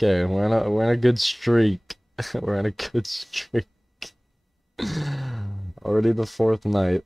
Okay, we're on a we're on a good streak. we're on a good streak. Already the fourth night.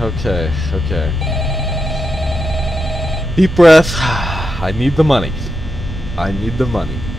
Okay, okay. Deep breath. I need the money. I need the money.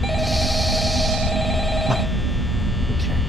Okay.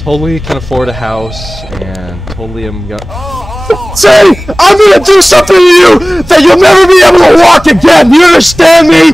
Totally can afford a house and totally am gonna. Oh, Say, I'm gonna do something to you that you'll never be able to walk again. You understand me?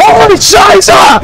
Holy Shiza!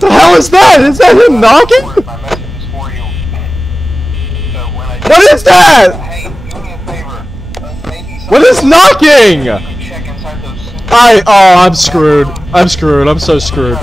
The hell is that? Is that him knocking? What is that? What is knocking? I oh I'm screwed. I'm screwed. I'm so screwed.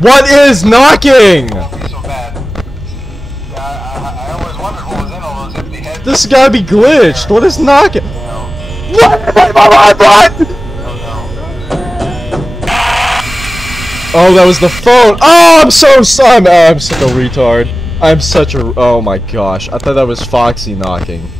What is knocking? This has gotta be glitched. What is knocking? Know, What? What? Oh no. Oh, that was the phone. Oh, I'm so sorry. I'm, oh, I'm such a retard. I'm such a. Oh my gosh. I thought that was Foxy knocking.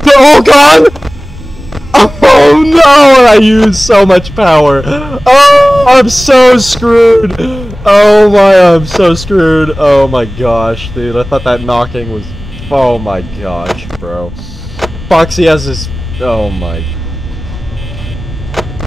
They're all gone. Oh no! I used so much power. Oh, I'm so screwed. Oh my, I'm so screwed. Oh my gosh, dude. I thought that knocking was. Oh my gosh, bro. Foxy has his... Oh my.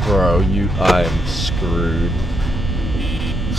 Bro, you. I'm screwed.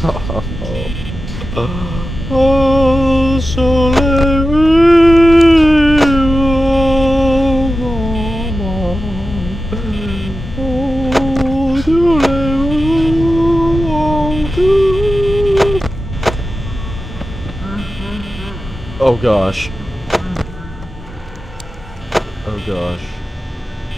oh, so Oh gosh. Oh gosh.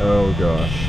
Oh gosh.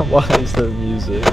Why is there music?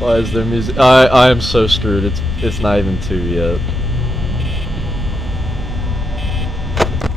Why is there music? I I am so screwed. It's it's not even two yet.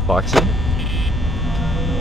Foxy?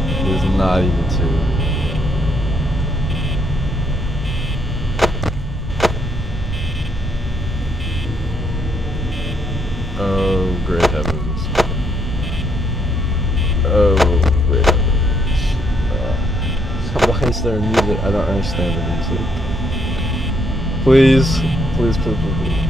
It is not even two. Why music? I don't understand the music. Please, please, please, please, please.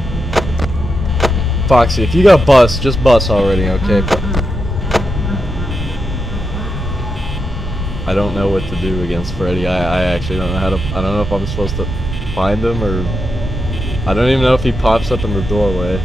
Foxy, if you got bus, just bus already, okay? But I don't know what to do against Freddy. I, I actually don't know how to. I don't know if I'm supposed to find him or. I don't even know if he pops up in the doorway.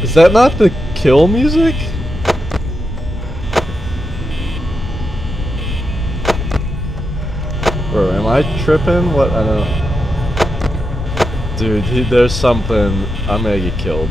Is that not the kill music? Bro, am I tripping? What? I don't Dude, he, there's something. I'm gonna get killed.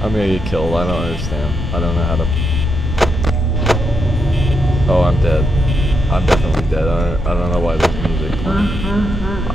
I'm gonna get killed. I don't understand. I don't know how to. Oh, I'm dead. I'm definitely dead. I don't, I don't know why there's music.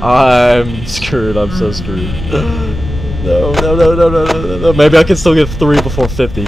I'm screwed. I'm so screwed. No, no, no, no, no, no, no. Maybe I can still get three before 50.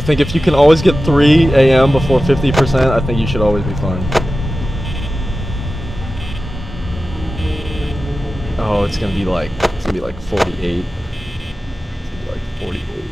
I think if you can always get 3 a.m. before 50%, I think you should always be fine. Oh, it's gonna be like, it's gonna be like 48. It's gonna be like 48.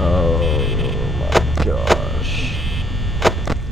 Oh my gosh.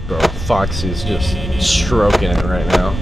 Bro, Foxy's just stroking it right now.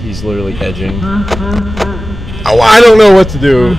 He's literally edging. Mm-hmm. Oh, I don't know what to do.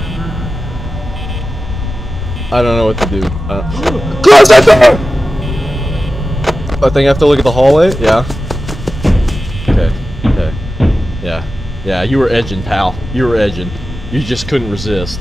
I don't know what to do. Uh, Close that door! I think I have to look at the hallway? Yeah. Okay, okay. Yeah. Yeah, you were edging, pal. You were edging. You just couldn't resist.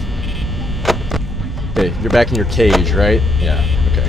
Okay, you're back in your cage, right? Yeah, okay.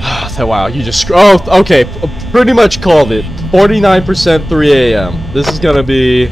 So, wow, you just... Oh, okay, pretty much called it. 49% 3 a.m. This is gonna be...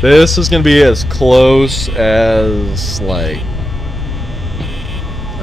This is gonna be as close as, like...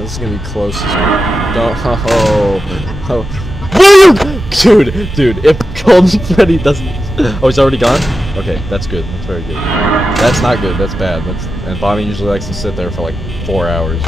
This is gonna be close as... Don't... Oh... oh. Dude, dude, if Golden Freddy doesn't oh, he's already gone? Okay, that's good. That's very good. That's not good. That's bad. That's and Bonnie usually likes to sit there for like four hours.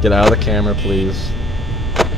Get out of the camera, please.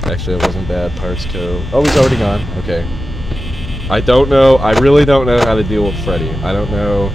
Actually, it wasn't bad. Parts code. Oh, he's already gone. Okay. I don't know. I really don't know how to deal with Freddy. I don't know.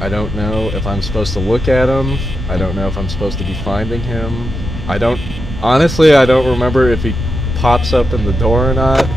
I don't know if I'm supposed to look at him. I don't know if I'm supposed to be finding him. I don't. Honestly, I don't remember if he pops up in the door or not.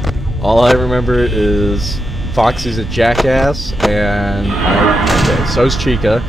All I remember is Foxy's a jackass, and I, okay, so's Chica.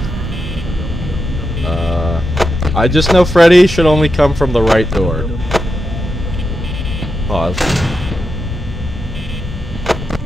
Uh, I just know Freddy should only come from the right door. Pause.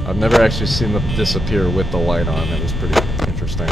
I've never actually seen them disappear with the light on. It was pretty interesting.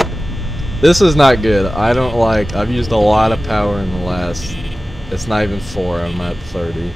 This is not good. I don't like. I've used a lot of power in the last. It's not even four. I'm at 30.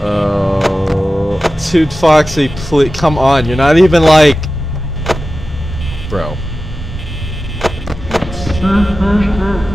Oh, dude, Foxy, please, come on. You're not even like, bro.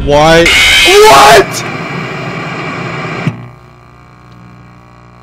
Why? What?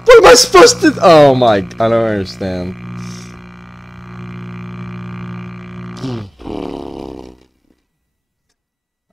What am I supposed to? Oh my! I don't understand.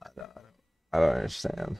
I don't, I don't understand.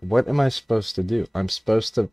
What am I supposed to do? I'm supposed to